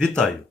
Вітаю!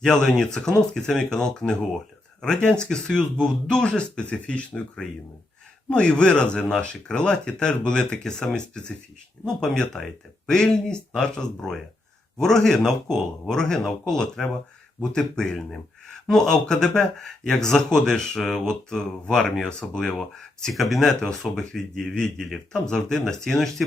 Я Леонід Цехановський, це мій канал Книгоогляд. Радянський Союз був дуже специфічною країною. Ну і вирази наші крилаті теж були такі самі специфічні. Ну, пам'ятаєте, пильність наша зброя. Вороги навколо, вороги навколо треба бути пильним. Ну, а в КДБ, як заходиш е, от, е, в армію, особливо в ці кабінети особих відділів, там завжди на стіночці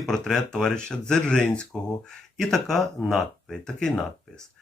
портрет товариша Дзержинського. І така надпис, такий надпис.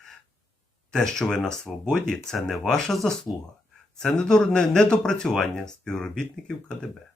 Те, що ви на свободі, це не ваша заслуга, це недопрацювання співробітників КДБ.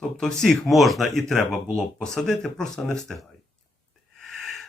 Тобто всіх можна і треба було б посадити, просто не встигають.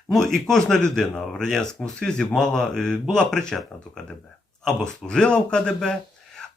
Ну і кожна людина в Радянському Союзі мала, е, була причетна до КДБ. Або служила в КДБ,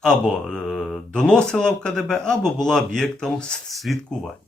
або е, доносила в КДБ, або була об'єктом с- свідкування.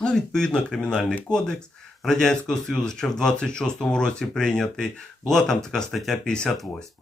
Ну, відповідно, Кримінальний кодекс Радянського Союзу ще в 26-му році прийнятий, була там така стаття 58.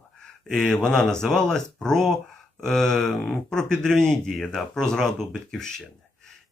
І вона називалась про, е, про підривні дії, да, про зраду батьківщини.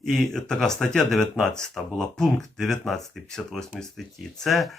І така стаття 19 була, пункт 19 58 статті. Це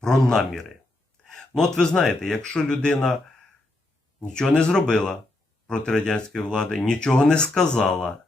про наміри. Ну, от ви знаєте, якщо людина нічого не зробила проти радянської влади, нічого не сказала,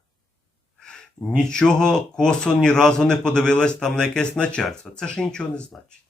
нічого косо ні разу не подивилась там на якесь начальство, це ще нічого не значить.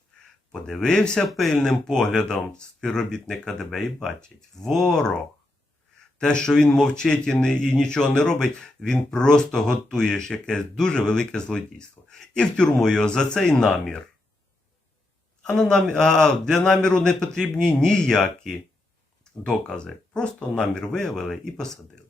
Подивився пильним поглядом співробітник КДБ і бачить, ворог. Те, що він мовчить і, не, і нічого не робить, він просто готує якесь дуже велике злодійство. І в тюрму його за цей намір. А, на намі... а для наміру не потрібні ніякі докази. Просто намір виявили і посадили.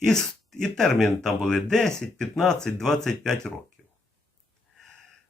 І, і термін там були 10, 15, 25 років.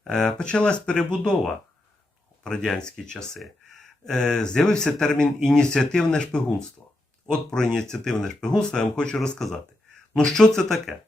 Е, почалась перебудова в радянські часи. Е, з'явився термін ініціативне шпигунство. От про ініціативне шпигунство я вам хочу розказати. Ну, що це таке?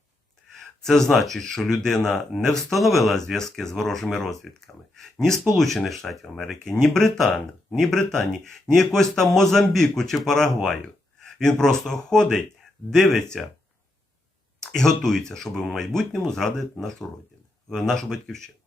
Це значить, що людина не встановила зв'язки з ворожими розвідками ні Сполучених Штатів Америки, ні Британії, ні Британії, ні якогось там Мозамбіку чи Парагваю. Він просто ходить, дивиться і готується, щоб в майбутньому зрадити нашу родину, е, нашу батьківщину.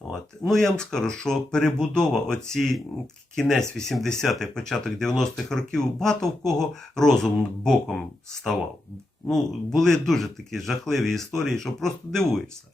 От. Ну, я вам скажу, що перебудова, оці кінець 80-х, початок 90-х років, багато в кого розум боком ставав. Ну, були дуже такі жахливі історії, що просто дивуєшся.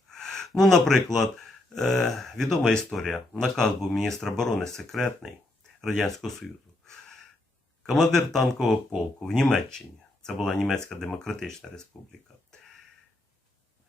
Ну, наприклад, е, відома історія. Наказ був міністра оборони секретний Радянського Союзу. Командир танкового полку в Німеччині, це була Німецька Демократична Республіка.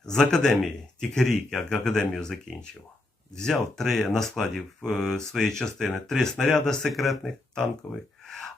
З академії, тільки рік, як академію закінчив, взяв три на складі е, своєї частини три снаряди секретних танкових.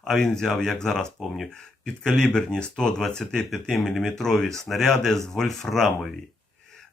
А він взяв, як зараз пам'ятаю, підкаліберні 125 мм снаряди з вольфрамові.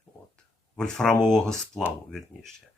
От, вольфрамового сплаву, вірніше.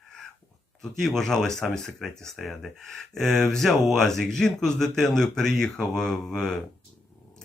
Тоді вважались самі секретні снаряди. Е, взяв у жінку з дитиною, переїхав в,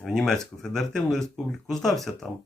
в Німецьку Федеративну Республіку, здався там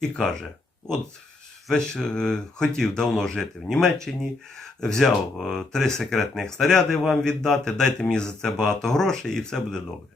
і каже: от весь е, хотів давно жити в Німеччині, взяв е, три секретних снаряди вам віддати, дайте мені за це багато грошей і все буде добре.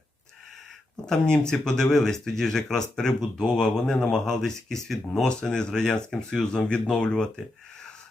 Ну, там німці подивились, тоді ж якраз перебудова, вони намагались якісь відносини з Радянським Союзом відновлювати.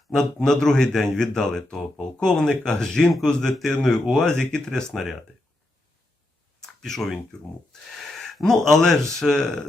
На, на другий день віддали того полковника, жінку з дитиною, УАЗик і три снаряди. Пішов він в тюрму. Ну, але ж е,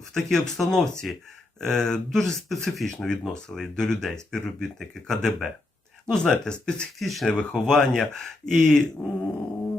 в такій обстановці е, дуже специфічно відносились до людей, співробітники КДБ. Ну, знаєте, специфічне виховання і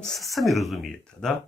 самі розумієте, да?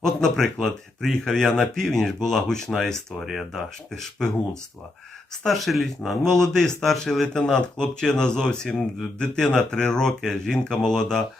От, наприклад, приїхав я на північ, була гучна історія да, шпигунства. Старший лейтенант, молодий старший лейтенант, хлопчина зовсім, дитина 3 роки, жінка молода.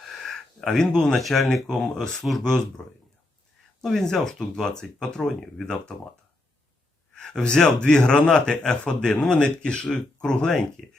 А він був начальником е, служби озброєння. Ну, він взяв штук 20 патронів від автомата. Взяв дві гранати F1, ну вони такі ж кругленькі,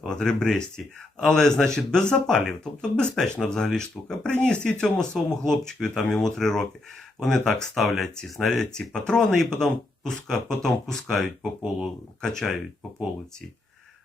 от ребристі, але, значить, без запалів, тобто безпечна взагалі штука. Приніс і цьому своєму хлопчику, там йому 3 роки. Вони так ставлять ці, снаряди, ці патрони і потім, пуска, потім пускають по полу, качають по полу ці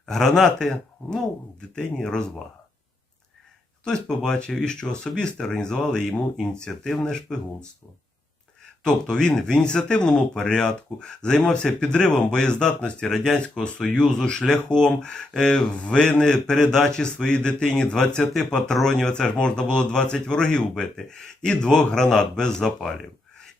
гранати. Ну, дитині розвага. Хтось побачив, і що особисто організували йому ініціативне шпигунство. Тобто він в ініціативному порядку займався підривом боєздатності Радянського Союзу шляхом е, вини передачі своїй дитині 20 патронів, це ж можна було 20 ворогів вбити, і двох гранат без запалів.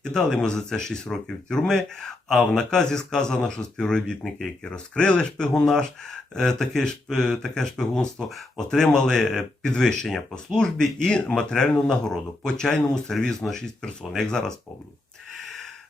І дали йому за це 6 років тюрми. А в наказі сказано, що співробітники, які розкрили шпигунаж, е, таке, е, таке шпигунство, отримали підвищення по службі і матеріальну нагороду по чайному сервізу на 6 персон, як зараз пам'ятаю.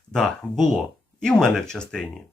Да, було. І в мене в частині.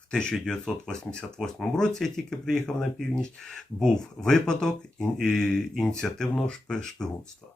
В 1988 році я тільки приїхав на північ, був випадок ініціативного шпигунства.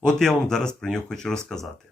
От я вам зараз про нього хочу розказати.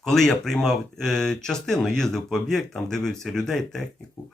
Коли я приймав е, частину, їздив по об'єктам, дивився людей, техніку.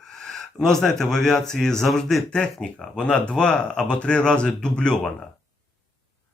Ну, знаєте, в авіації завжди техніка, вона два або три рази дубльована.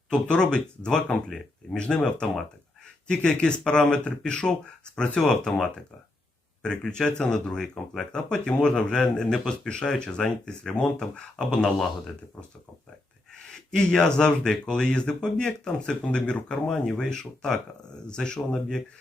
Тобто робить два комплекти, між ними автоматика. Тільки якийсь параметр пішов, спрацьовує автоматика. Переключається на другий комплект, а потім можна вже не поспішаючи зайнятися ремонтом або налагодити просто комплекти. І я завжди, коли їздив по об'єктам, секундомір в кармані, вийшов, так, зайшов на об'єкт,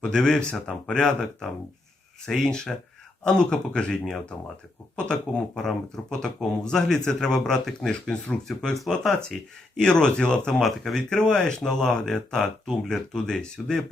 подивився, там порядок, там все інше. А ну-ка, покажіть мені автоматику. По такому параметру, по такому. Взагалі це треба брати книжку, інструкцію по експлуатації і розділ автоматика відкриваєш, налагодиш, так, тумблер туди-сюди,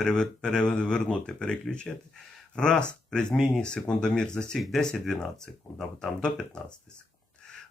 перевернути, переключити. Раз, при зміні секундомір засік 10-12 секунд, або там до 15 секунд.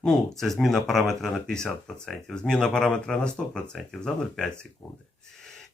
Ну, це зміна параметра на 50%, зміна параметра на 100% за 0,5 секунди.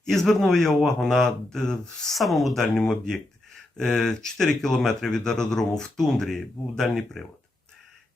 І звернув я увагу на в самому дальньому об'єкті. Е, 4 кілометри від аеродрому в тундрі був дальній привод.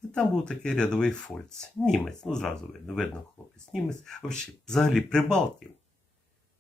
І там був такий рядовий фольц. Німець, ну зразу видно, видно хлопець. Німець, взагалі, взагалі прибалтів,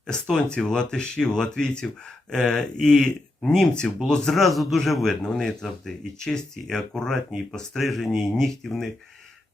естонців, латишів, латвійців е, і німців було зразу дуже видно. Вони завжди і чисті, і акуратні, і пострижені, і нігті в них.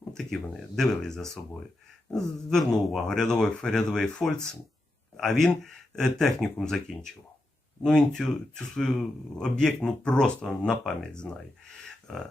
Ну, такі вони дивились за собою. Звернув увагу, рядовий, рядовий фольц, а він е, технікум закінчив. Ну, він цю, цю свою об'єкт ну, просто на пам'ять знає. Е,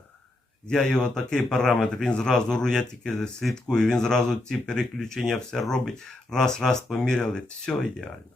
Я його такий параметр, він зразу, я тільки слідкую, він зразу ці переключення все робить. Раз, раз поміряли, все ідеально.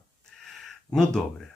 Ну, добре.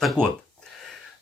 Так от,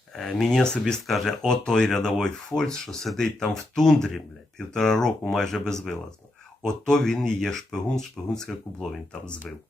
е, мені собі скаже, от той рядовий фольц, що сидить там в тундрі, бля, півтора року майже безвилазно. Ото він і є шпигун, шпигунське кубло він там звив.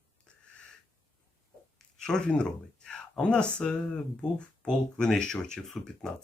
Що ж він робить? А в нас е, був полк винищувачів Су-15.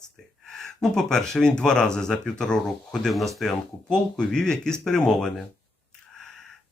Ну, по-перше, він два рази за півтора року ходив на стоянку полку і вів якісь перемовини.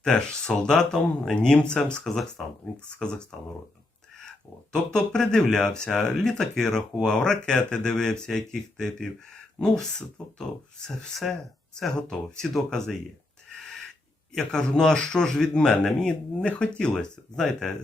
Теж з солдатом, німцем з Казахстану. З Казахстану родом. От. Тобто придивлявся, літаки рахував, ракети дивився, яких типів. Ну, все, тобто, все, все, все готово, всі докази є. Я кажу: ну а що ж від мене? Мені не хотілося. Знаєте,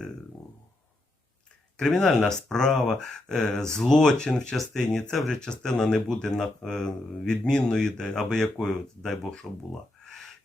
кримінальна справа, е, злочин в частині, це вже частина не буде е, відмінною або якою, дай Бог, щоб була.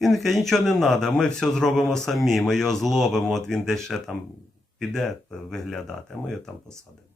Він каже, нічого не треба, ми все зробимо самі, ми його зловимо, от він десь ще там піде виглядати, а ми його там посадимо.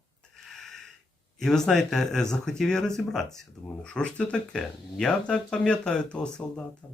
І ви знаєте, е, захотів я розібратися. Думаю, ну що ж це таке? Я так пам'ятаю того солдата.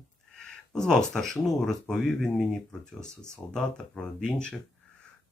Позвав старшину, розповів він мені про цього солдата, про інших.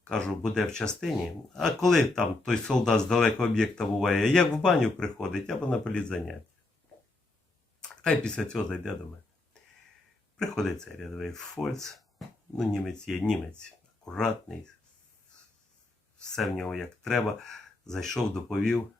Кажу, буде в частині. А коли там той солдат з далекого об'єкта буває, як в баню приходить або на політзаняття. Хай після цього зайде до мене. Приходить цей рядовий фольц. Ну, німець є німець, акуратний, все в нього як треба. Зайшов, доповів.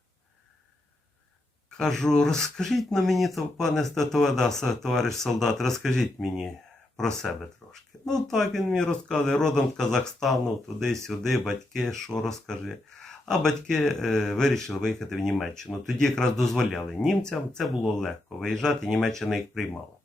Кажу, розкажіть на мені, то, пане Статовада, товариш солдат, розкажіть мені про себе трошки. Ну так він мені розказує, родом з Казахстану, туди-сюди, батьки, що розкажи. А батьки е, вирішили виїхати в Німеччину. Тоді якраз дозволяли німцям, це було легко виїжджати, Німеччина їх приймала,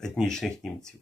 етнічних німців.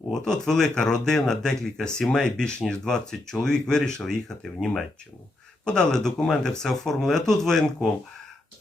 От, от велика родина, декілька сімей, більше ніж 20 чоловік вирішили їхати в Німеччину. Подали документи, все оформили, а тут воєнком.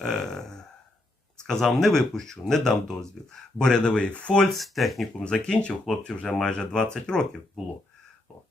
Е, сказав, не випущу, не дам дозвіл. Бо рядовий Фольц технікум закінчив, хлопцю вже майже 20 років було. От.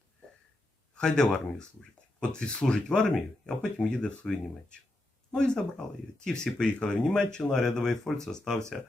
Хай де в армію служить. От відслужить в армію, а потім їде в свою Німеччину. Ну і забрали його. Ті всі поїхали в Німеччину, а рядовий Фольц остався,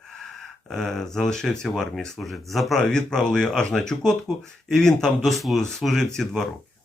е, залишився в армії служити. Заправ, відправили його аж на Чукотку, і він там дослужив ці два роки.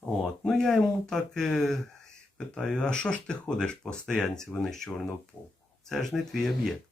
От. Ну я йому так е, питаю: а що ж ти ходиш по стоянці винищувального полку? Це ж не твій об'єкт.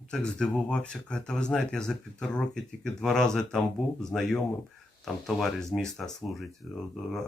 Ну, Так здивувався, каже, та ви знаєте, я за півтора роки тільки два рази там був знайомим, там товариш з міста служить е,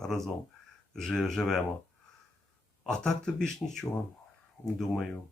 разом живемо. А так тобі ж нічого, думаю.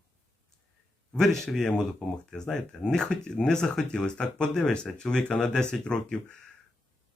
Вирішив я йому допомогти. Знаєте, не, хоті... не захотілося. Так подивишся, чоловіка на 10 років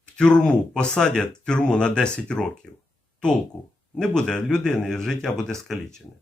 в тюрму посадять в тюрму на 10 років. Толку не буде людини, життя буде скалічене.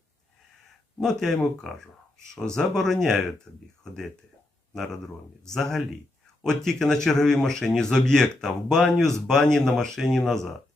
Ну, от я йому кажу, що забороняю тобі ходити на аеродромі. Взагалі. От тільки на черговій машині з об'єкта в баню, з бані на машині назад.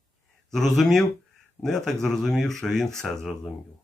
Зрозумів? Ну, я так зрозумів, що він все зрозумів.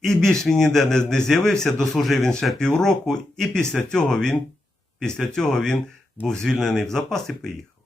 І більш він ніде не, не з'явився, дослужив він ще півроку, і після цього він, після цього він був звільнений в запас і поїхав.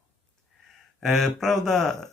Е, правда,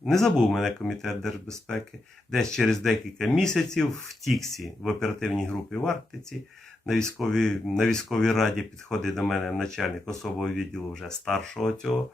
не забув мене комітет держбезпеки. Десь через декілька місяців в Тіксі в оперативній групі в Арктиці на військовій, на військовій раді підходить до мене начальник особового відділу вже старшого цього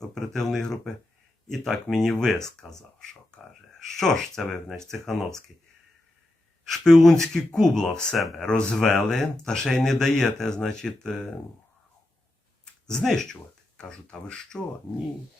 оперативної групи. І так мені висказав, що каже, що ж це ви, значить, Цихановський, шпигунські кубла в себе розвели, та ще й не даєте, значить, е, знищувати. Кажу, та ви що? Ні.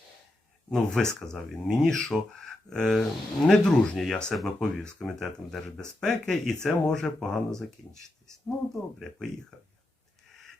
Ну, висказав він мені, що е, недружньо я себе повів з Комітетом держбезпеки, і це може погано закінчитись. Ну, добре, поїхав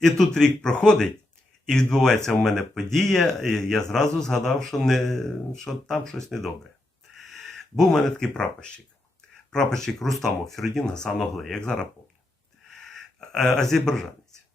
я. І тут рік проходить, і відбувається в мене подія, і я зразу згадав, що, не, що там щось недобре. Був у мене такий прапорщик. Прапорщик Рустамов Фердін Гасан як зараз пам'ятаю. Е, Азербайджанець.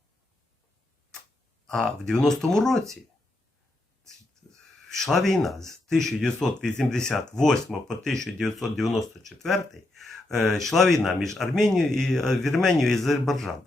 А в 90-му році йшла війна з 1988 по 1994 е, йшла війна між Арменією і е, Вірменією і Азербайджаном.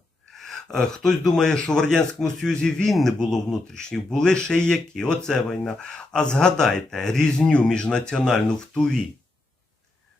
Е, Хтось думає, що в Радянському Союзі війн не було внутрішніх, були ще й які. Оце війна. А згадайте різню міжнаціональну в Туві.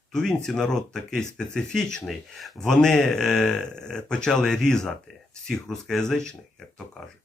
Тувінці народ такий специфічний, вони е, почали різати всіх рускоязичних, як то кажуть.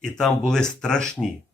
І там були страшні,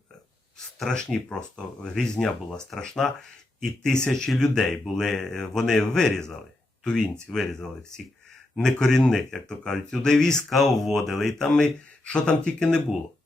страшні просто різня була страшна, і тисячі людей були, е, вони вирізали, тувінці вирізали всіх некорінних, як то кажуть, туди війська вводили, і там і, що там тільки не було.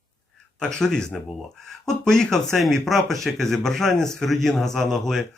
Так що різне було. От поїхав цей мій прапорщик азербайджанець Ферудін Газаногли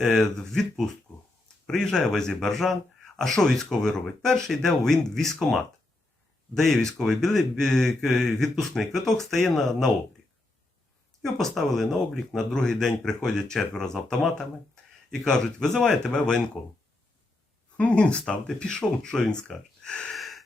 е, в відпустку. Приїжджає в Азербайджан. А що військовий робить? Перший йде він в військкомат. Дає військовий біле- відпускний квиток, стає на, на облік. Його поставили на облік, на другий день приходять четверо з автоматами і кажуть, визиває тебе воєнком. Він встав, де пішов, ну, що він скаже.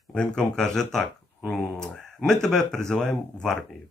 Воєнком каже, так, ми тебе призиваємо в армію.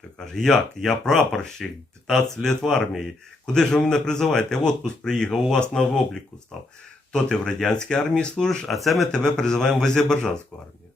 Той каже, як? Я прапорщик, 15 років в армії. Куди ж ви мене призиваєте? Я в отпуск приїхав, у вас на обліку став. То ти в радянській армії служиш, а це ми тебе призиваємо в Азербайджанську армію.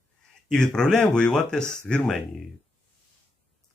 І відправляємо воювати з Вірменією.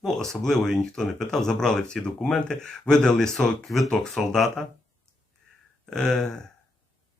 Ну, особливо і ніхто не питав, забрали всі документи, видали квиток солдата, е,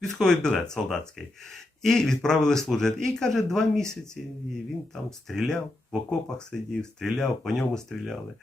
військовий білет солдатський. І відправили служити. І каже, два місяці. І він там стріляв, в окопах сидів, стріляв, по ньому стріляли.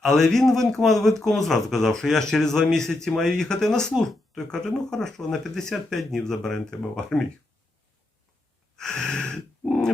Але він воєнкому зразу казав, що я через два місяці маю їхати на службу. Той каже: ну хорошо, на 55 днів заберемо тебе в армію.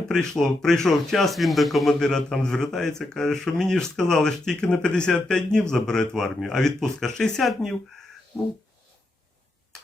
Прийшло, прийшов час, він до командира там звертається, каже, що мені ж сказали, що тільки на 55 днів заберуть в армію, а відпустка 60 днів. Ну,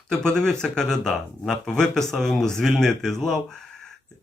той подивився, каже, да. Виписав йому звільнити з лав.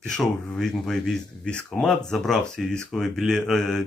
Пішов він в військ- забрав свій військовий біле, е,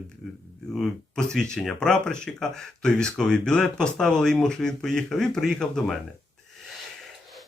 посвідчення прапорщика, той військовий білет поставили йому, що він поїхав, і приїхав до мене.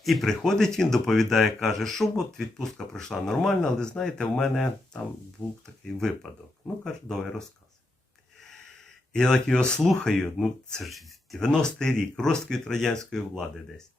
І приходить він, доповідає, каже, що от відпустка пройшла нормально, але знаєте, в мене там був такий випадок. Ну, каже, давай розказуй. Я так його слухаю, ну це ж 90-й рік, розквіт радянської влади десь.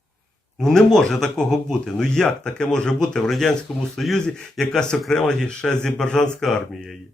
Ну не може такого бути. Ну як таке може бути в Радянському Союзі якась окрема ще азербайджанська армія є?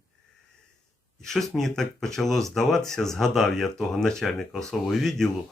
І щось мені так почало здаватися, згадав я того начальника особового відділу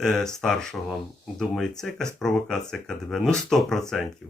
е, старшого. Думаю, це якась провокація КДБ. Ну 100%.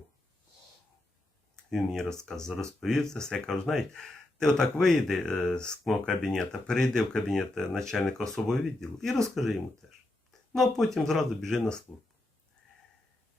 Він мені розказ, розповів це все. Я кажу, знаєте, ти отак вийди е, з мого кабінету, перейди в кабінет е, начальника особового відділу і розкажи йому теж. Ну, а потім зразу біжи на службу.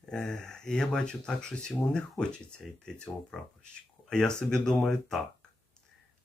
Е, я бачу так, щось йому не хочеться йти цьому прапорщику. А я собі думаю, так.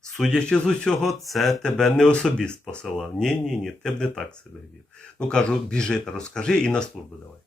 Судячи з усього, це тебе не особіст посилав. Ні, ні, ні, ти б не так себе вів. Ну кажу, біжи та розкажи і на службу давай.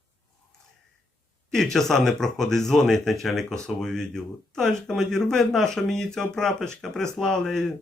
Півчаса не проходить, дзвонить начальник особового відділу. Товариш командир, ви на що мені цього прапочка прислали?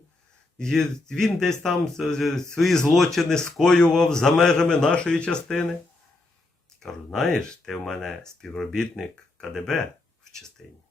Він десь там свої злочини скоював за межами нашої частини. Кажу, знаєш, ти в мене співробітник КДБ в частині.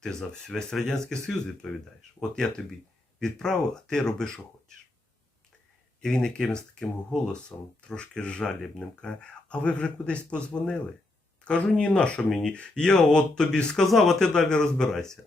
Ти за весь Радянський Союз відповідаєш. От я тобі відправив, а ти роби, що хочеш. І він якимось таким голосом, трошки жалібним, каже: А ви вже кудись позвонили? Кажу, ні, на що мені? Я от тобі сказав, а ти далі розбирайся.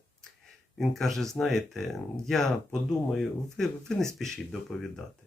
Він каже: знаєте, я подумаю, ви, ви не спішіть доповідати.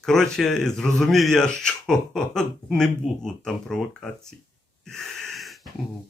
Коротше, зрозумів я, що не було там провокацій.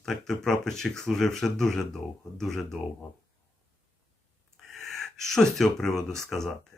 Так той прапорщик служив ще дуже довго, дуже довго. Що з цього приводу сказати?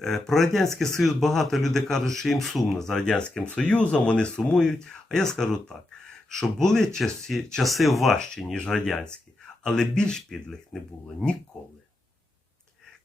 Е, Про Радянський Союз багато людей кажуть, що їм сумно за Радянським Союзом, вони сумують. А я скажу так, що були часи, часи важчі, ніж радянські, але більш підлих не було ніколи.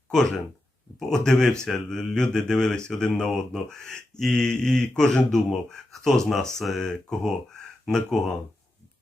Кожен подивився, люди дивилися один на одного, і, і кожен думав, хто з нас е, кого, на кого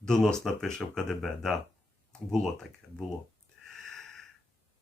донос напише в КДБ. Да, було таке, було.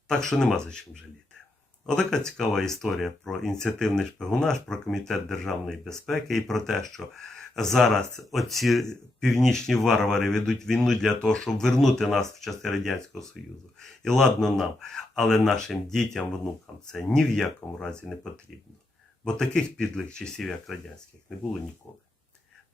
Так що нема за чим жаліти. Отака цікава історія про ініціативний шпигунаж, про комітет державної безпеки і про те, що зараз оці північні варвари ведуть війну для того, щоб вернути нас в часи Радянського Союзу. І ладно нам, але нашим дітям, внукам це ні в якому разі не потрібно. Бо таких підлих часів, як радянських, не було ніколи.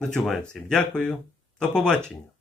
На цьому я всім дякую. До побачення.